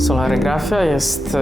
Solarygrafia jest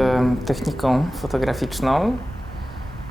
techniką fotograficzną,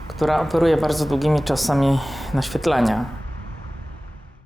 która operuje bardzo długimi czasami naświetlania.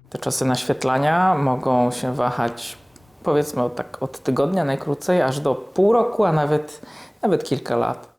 Te czasy naświetlania mogą się wahać powiedzmy tak od tygodnia najkrócej, aż do pół roku, a nawet, nawet kilka lat.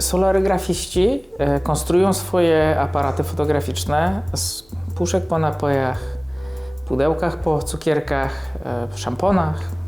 Solarygrafiści e, konstruują swoje aparaty fotograficzne z puszek po napojach, pudełkach po cukierkach, e, szamponach.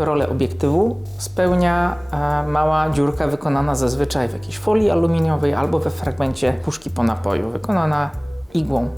Rolę obiektywu spełnia e, mała dziurka wykonana zazwyczaj w jakiejś folii aluminiowej albo we fragmencie puszki po napoju, wykonana igłą.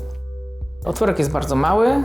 Otworek jest bardzo mały, e,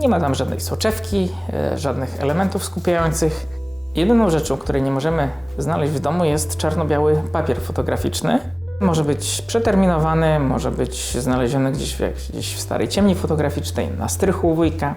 nie ma tam żadnej soczewki, e, żadnych elementów skupiających. Jedyną rzeczą, której nie możemy znaleźć w domu jest czarno-biały papier fotograficzny. Może być przeterminowany, może być znaleziony gdzieś w, gdzieś w starej ciemni fotograficznej, na strychu wujka.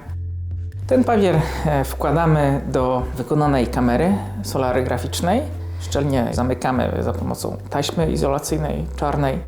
Ten papier e, wkładamy do wykonanej kamery solarygraficznej. Szczelnie zamykamy za pomocą taśmy izolacyjnej czarnej.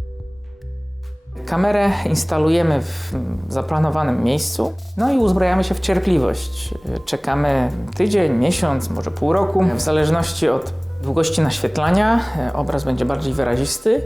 Kamerę instalujemy w zaplanowanym miejscu, no i uzbrajamy się w cierpliwość. Czekamy tydzień, miesiąc, może pół roku. W zależności od długości naświetlania e, obraz będzie bardziej wyrazisty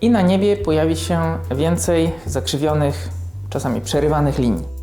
i na niebie pojawi się więcej zakrzywionych, czasami przerywanych linii.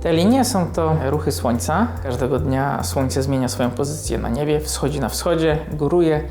Te linie są to ruchy Słońca. Każdego dnia Słońce zmienia swoją pozycję na niebie, wschodzi na wschodzie, góruje,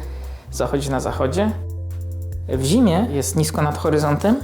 zachodzi na zachodzie. W zimie jest nisko nad horyzontem,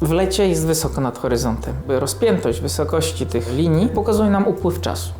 w lecie jest wysoko nad horyzontem. Rozpiętość wysokości tych linii pokazuje nam upływ czasu.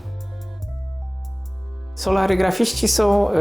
Solarygrafiści są y,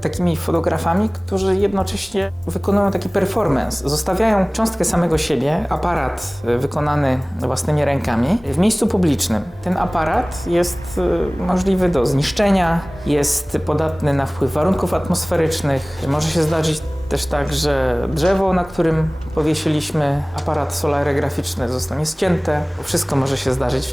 takimi fotografami, którzy jednocześnie wykonują taki performance. Zostawiają cząstkę samego siebie, aparat y, wykonany własnymi rękami w miejscu publicznym. Ten aparat jest y, możliwy do zniszczenia, jest podatny na wpływ warunków atmosferycznych. Może się zdarzyć też tak, że drzewo, na którym powiesiliśmy aparat solarygraficzny zostanie ścięte. Wszystko może się zdarzyć w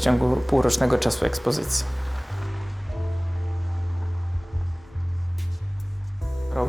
ciągu półrocznego czasu ekspozycji.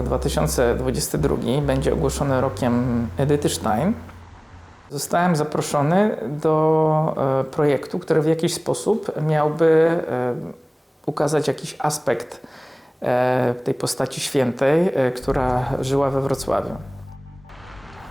2022 będzie ogłoszony rokiem Edyty Stein. Zostałem zaproszony do e, projektu, który w jakiś sposób miałby e, ukazać jakiś aspekt e, tej postaci świętej, która żyła we Wrocławiu.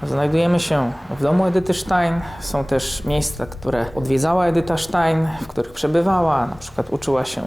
Znajdujemy się w domu Edyty Stein. Są też miejsca, które odwiedzała Edyta Stein, w których przebywała, na przykład uczyła się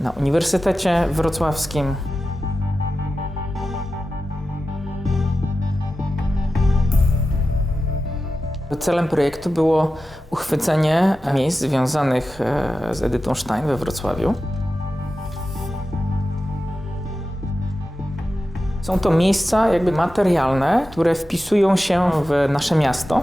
na Uniwersytecie Wrocławskim. Celem projektu było uchwycenie miejsc związanych e, z Edytą Stein we Wrocławiu. Są to miejsca jakby materialne, które wpisują się w nasze miasto.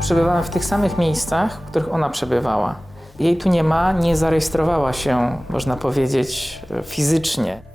Przebywamy w tych samych miejscach, w których ona przebywała. Jej tu nie ma, nie zarejestrowała się, można powiedzieć, fizycznie.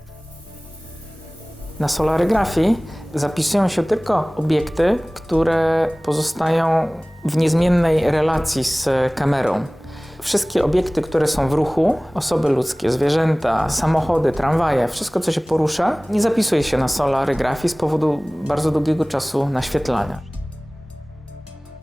Na solarygrafii zapisują się tylko obiekty, które pozostają w niezmiennej relacji z kamerą. Wszystkie obiekty, które są w ruchu, osoby ludzkie, zwierzęta, samochody, tramwaje, wszystko co się porusza, nie zapisuje się na solarygrafii z powodu bardzo długiego czasu naświetlania.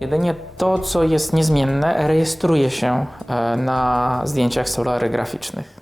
Jedynie to, co jest niezmienne, rejestruje się e, na zdjęciach solarygraficznych.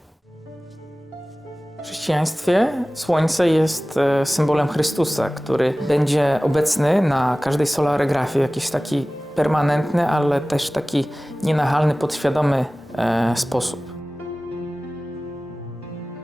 Chrześcijaństwie słońce jest e, symbolem Chrystusa, który będzie obecny na każdej solarygrafii, jakiś taki permanentny, ale też taki nienachalny, podświadomy e, sposób.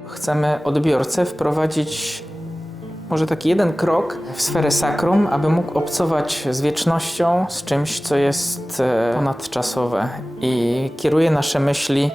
Chcemy odbiorcę wprowadzić może taki jeden krok w sferę sakrum, aby mógł obcować z wiecznością, z czymś, co jest e, ponadczasowe i kieruje nasze myśli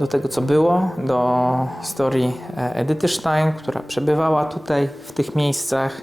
do tego, co było, do historii e, Edyty Stein, która przebywała tutaj, w tych miejscach.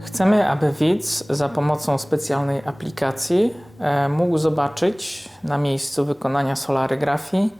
Chcemy, aby widz za pomocą specjalnej aplikacji e, mógł zobaczyć na miejscu wykonania solarygrafii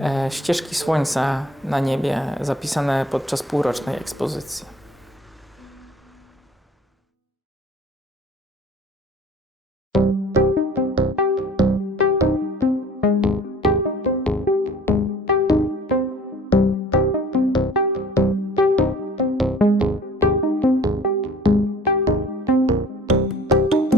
e, ścieżki słońca na niebie zapisane podczas półrocznej ekspozycji.